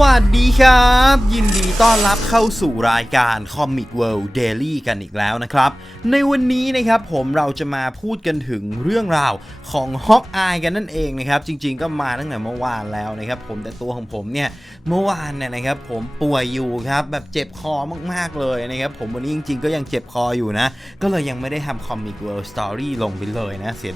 วัสดีครับ ยินดีต้อนรับเข้าสู่รายการ Comic World Daily กันอีกแล้วนะครับ ในวันนี้นะครับผมเราจะมาพูดกันถึงเรื่องราวของ h a w k Eye กันนั่นเองนะครับ จริงๆก็มาตั้งแต่เมื่อวานแล้วนะครับผมแต่ตัวของผมเนี่ยเมื่อวานเนี่ยนะครับผมป่วยอยู่ครับแบบเจ็บคอมากๆเลยนะครับผมวันนี้จริงๆก็ยังเจ็บคออยู่นะ ก็เลยยังไม่ได้ทำ Comic World Story ลงไปเลยนะเสีย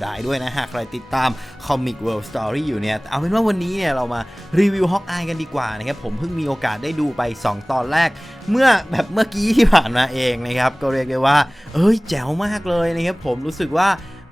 ดายด้วยนะหากใครติดตาม Comic World Story อยู่เนี่ยเอาเป็นว่าวันนี้เนี่ยเรามารีวิว h a w k Eye กันดีกว่านะครับผมเพิ่งมีโอกาสได้ดูไป 2 ตอนแรก เมื่อแบบเมื่อกี้ที่ผ่านมาเองนะครับก็เรียกได้ว่า เอ้ยแจ๋วมากเลยนะครับผมรู้สึกว่า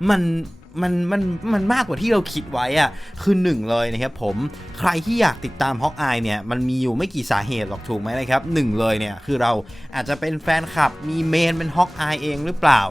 มัน มันมันมันมากกว่าที่เราคิดไว้อะคือหนึ่งเลยนะครับผมใครที่อยากติดตามฮอกอายเนี่ยมันมีอยู่ไม่กี่สาเหตุหรอกถูกไหมนะครับหนึ่งเลยเนี่ยคือเราอาจจะเป็นแฟนคลับมีเมนเป็นฮอกอายเองหรือเปล่า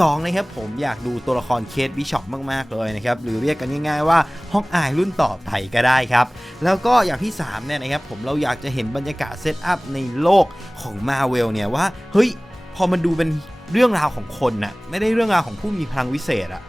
สองนะครับผมอยากดูตัวละครเคทบิชอปมาก ๆ เลยนะครับหรือเรียกกันง่าย ๆ ว่าฮอกอายรุ่นต่อไปก็ได้ครับแล้วก็อย่างที่3เนี่ยนะครับผมเราอยากจะเห็นบรรยากาศเซตอัพในโลกของมาเวลเนี่ยว่าเฮ้ยพอมันดูเป็นเรื่องราวของคนน่ะไม่ได้เรื่องราวของผู้มีพลังวิเศษอะ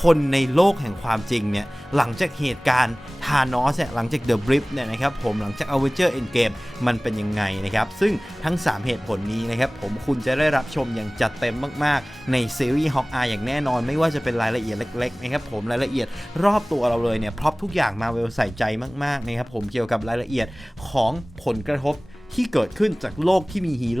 คนในโลกแห่งความจริงเนี่ยหลังจากเหตุการณ์ทานอสเนี่ยหลังจากเดอะบริฟเนี่ยนะครับผมหลังจาก a v e n g e r Endgame มันเป็นยังไงนะครับ ซึ่งทั้ง 3 เหตุผลนี้นะครับผมคุณจะได้รับชมอย่างจัดเต็มมาก ๆ ในซีรีส์ฮอกอายอย่างแน่นอน ไม่ว่าจะเป็นรายละเอียดเล็ก ๆ นะครับผมรายละเอียดรอบตัวเราเลยเนี่ยพร็อพทุกอย่างมาเวลใส่ใจมาก ๆ นะครับผมเกี่ยวกับรายละเอียดของผลกระทบ ที่เกิดขึ้นจากโลกที่มีฮีโ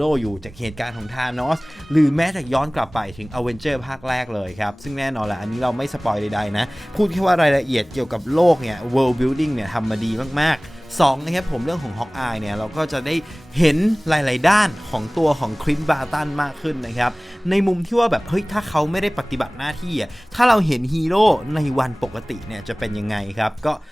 ร่อยู่จากเหตุการณ์ของธานอสหรือแม้แต่ย้อนกลับไปถึงอเวนเจอร์ภาคแรกเลยครับ ซึ่งแน่นอนแหละอันนี้เราไม่สปอยใดๆนะ พูดแค่ว่ารายละเอียดเกี่ยวกับโลกเนี่ย world building เนี่ยทำมาดีมากๆ 2นะครับผมเรื่องของฮอกอายเนี่ยเราก็จะได้เห็นหลาย ๆ ด้านของตัวของครินบาตันมากขึ้นนะครับ ในมุมที่ว่าแบบเฮ้ยถ้าเขาไม่ได้ปฏิบัติหน้าที่อะถ้าเราเห็นฮีโร่ในวันปกติเนี่ยจะเป็นยังไงครับ ก็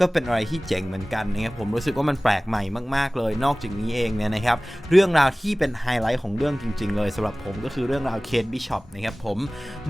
ก็เป็นอะไรที่เจ๋งเหมือนกันนะครับผมรู้สึกว่ามันแปลกใหม่มาก ๆ เลย นอกจากนี้เองเนี่ยนะครับ เรื่องราวที่เป็นไฮไลท์ของเรื่องจริง ๆ เลยสำหรับผมก็คือเรื่องราวเคทบิชอปนะครับผม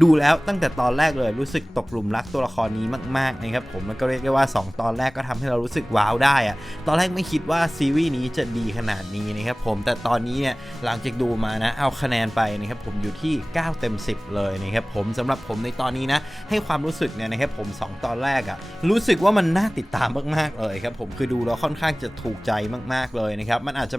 ดูแล้วตั้งแต่ตอนแรกเลยรู้สึกตกหลุมรักตัวละครนี้มาก ๆ นะครับผมมันก็เรียกได้ว่า 2 ตอนแรกก็ทำให้เรารู้สึกว้าวได้อะตอนแรกไม่คิดว่าซีรีส์นี้จะดีขนาดนี้นะครับผมแต่ตอนนี้เนี่ยหลังจากดูมานะเอาคะแนนไปนะครับผมอยู่ที่ 9 เต็ม 10 เลยนะครับผมสำหรับผมในตอนนี้นะให้ความรู้สึกเนี่ยนะครับผม 2 ตอนแรกอะรู้สึกว่ามันน่าติดตามมากๆเลยครับผมคือดูแล้วค่อนข้างจะถูกใจมากๆเลยนะครับมันอาจจะ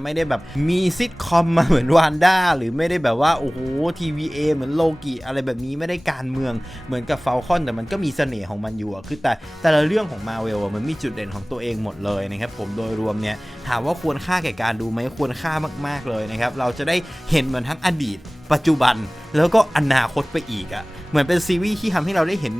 ไม่ได้แบบมีซิทคอมมาเหมือนวานด้าหรือไม่ได้แบบว่าโอ้โหทีวีเอเหมือนโลกิอะไรแบบนี้ไม่ได้การเมืองเหมือนกับเฟลคอนแต่มันก็มีเสน่ห์ของมันอยู่คือแต่แต่ละเรื่องของมาเวลมันมีจุดเด่นของตัวเองหมดเลยนะครับผมโดยรวมเนี่ยถามว่าควรค่าแก่การดูไหมควรค่ามาก ๆเลยนะครับเราจะได้เห็นเหมือนทั้งอดีต ปัจจุบันแล้วก็อนาคตไปอีกอะเหมือนเป็นซีรีส์ที่ทำให้เราได้เห็น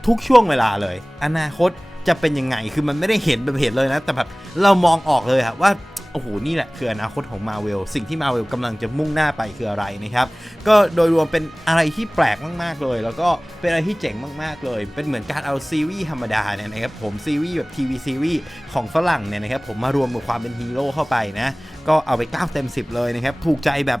ทุกช่วงเวลาเลย อนาคตจะเป็นยังไง คือมันไม่ได้เห็นแบบเห็นเลยนะ แต่แบบเรามองออกเลยครับว่า โอ้โห นี่แหละคืออนาคตของมาเวลสิ่งที่มาเวลกำลังจะมุ่งหน้าไปคืออะไรนะครับ ก็โดยรวมเป็นอะไรที่แปลกมาก ๆ เลย แล้วก็เป็นอะไรที่เจ๋งมาก ๆ เลย เป็นเหมือนการเอาซีรีส์ธรรมดาเนี่ยนะครับผมซีรีส์แบบทีวีซีรีส์ของฝรั่งเนี่ยนะครับผมมารวมกับความเป็นฮีโร่เข้าไปนะ ก็เอาไป9เต็ม 10 เลยนะครับ ถูกใจแบบ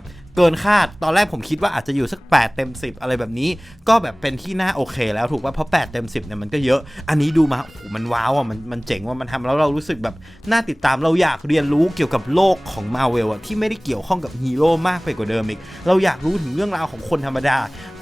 เกินคาด ตอนแรกผมคิดว่าอาจจะอยู่สัก 8 เต็ม 10 อะไรแบบนี้ ก็แบบเป็นที่น่าโอเคแล้วถูกป่ะเพราะ 8 เต็ม 10เนี่ยมันก็เยอะ อันนี้ดูมาโอ้โหมันว้าวอะมันมันเจ๋งว่ามันทำแล้วเรารู้สึกแบบน่าติดตามเราอยากเรียนรู้เกี่ยวกับโลกของมาเวลอะที่ไม่ได้เกี่ยวข้องกับฮีโร่มากไปกว่าเดิมอีก เราอยากรู้ถึงเรื่องราวของคนธรรมดา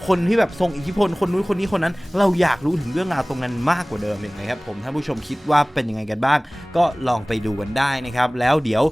คนที่แบบทรงอิทธิพลคนนู้นคนนี้คนนั้น เราอยากรู้ถึงเรื่องราวตรงนั้นมากกว่าเดิมอีกนะครับผมถ้านผู้ชมคิดว่าเป็นยังไงกันบ้าง ก็ลองไปดูกันได้นะครับแล้วเดี๋ยว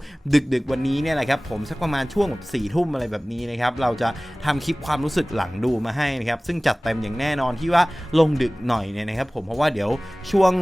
ดึกๆวันนี้เนี่ยแหละครับผมสักประมาณช่วงแบบสี่ทุ่มอะไรแบบนี้นะครับเราจะทำคลิปความรู้สึกหลังดูมาให้นะครับซึ่งจัดเต็มอย่างแน่นอนที่ว่าลงดึกหน่อยเนี่ยนะครับผมเพราะว่าเดี๋ยวช่วง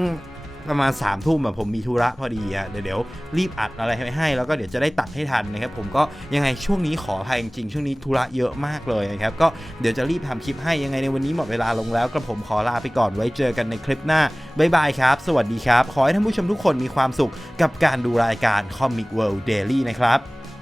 ประมาณ3ามทุ่มอะผมมีธุระพอดีอะเดี๋ยวเดี๋ยวรีบอัดอะไรให้ให้แล้วก็เดี๋ยวจะได้ตัดให้ทันนะครับผมก็ยังไงช่วงนี้ขออภัยจริงๆช่วงนี้ธุระเยอะมากเลยนะครับก็เดี๋ยวจะรีบทำคลิปให้ยังไงในวันนี้หมดเวลาลงแล้วกระผมขอลาไปก่อนไว้เจอกันในคลิปหน้าบ๊ายบายครับ สวัสดีครับ ขอให้ท่านผู้ชมทุกคนมีความสุขกับการดูรายการ Comic World Daily นะครับ